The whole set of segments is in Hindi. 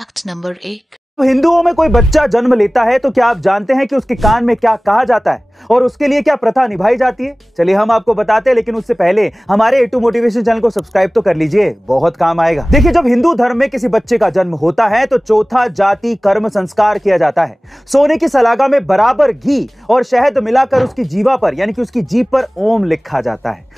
Number eight. तो हिंदुओं में कोई बच्चा जन्म लेता है तो क्या आप जानते हैं कि उसके कान में क्या कहा जाता है? और उसके लिए क्या प्रथा निभाई जाती है? चलिए हम आपको बताते हैं, लेकिन उससे पहले हमारे एटू मोटिवेशन चैनल को सब्सक्राइब तो कर लीजिए, बहुत काम आएगा। देखिए, जब हिंदू धर्म में किसी बच्चे का जन्म होता है तो चौथा जाति कर्म संस्कार किया जाता है। सोने की सलागा में बराबर घी और शहद मिलाकर उसकी जीवा पर, यानी कि उसकी जीप पर ओम लिखा जाता है।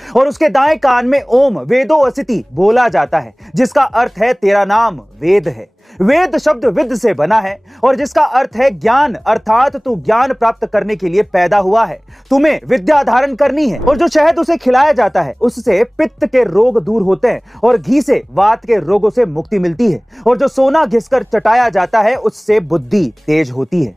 और उसके दाएँ कान में ओम वेदो बोला जाता है, जिसका अर्थ है तेरा नाम वेद है। वेद शब्द विद से बना है और जिसका अर्थ है ज्ञान अर्थात तू ज्ञान प्राप्त करने के लिए पैदा हुआ है। तुम्हें विद्या धारण करनी है और जो शहद उसे खिलाया जाता है उससे पित्त के रोग दूर होते हैं और घी से वात के रोगों से मुक्ति मिलती है और जो सोना घिसकर चटाया जाता है उससे बुद्धि तेज होती है।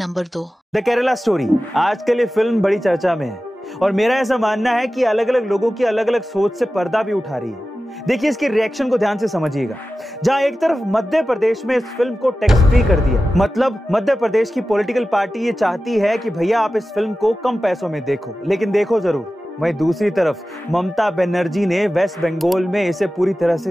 Number दो. द केरला स्टोरी आज के लिए फ़िल्म बड़ी चर्चा में है और मेरा ऐसा मानना है कि अलग अलग लोगों की अलग अलग सोच से पर्दा भी उठा रही है। देखिए, इसके रिएक्शन को ध्यान से समझिएगा। जहाँ एक तरफ़ मध्य प्रदेश में इस फ़िल्म को टैक्स फ्री कर दिया मतलब मध्य प्रदेश की पॉलिटिकल पार्टी ये चाहती है कि भैया आप इस फ़िल्म को कम पैसों में देखो, लेकिन देखो ज़रूर। वहीं दूसरी तरफ़ ममता बनर्जी ने वेस्ट बंगाल में इसे पूरी तरह से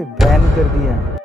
बैन कर दिया है।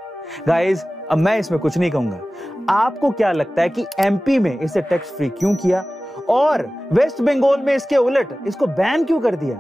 गाइस अब मैं इसमें कुछ नहीं कहूँगा। आपको क्या लगता है कि एमपी में इसे टैक्स फ्री क्यों किया? और वेस्ट बंगाल में इसके उलट इसको बैन क्यों कर दिया?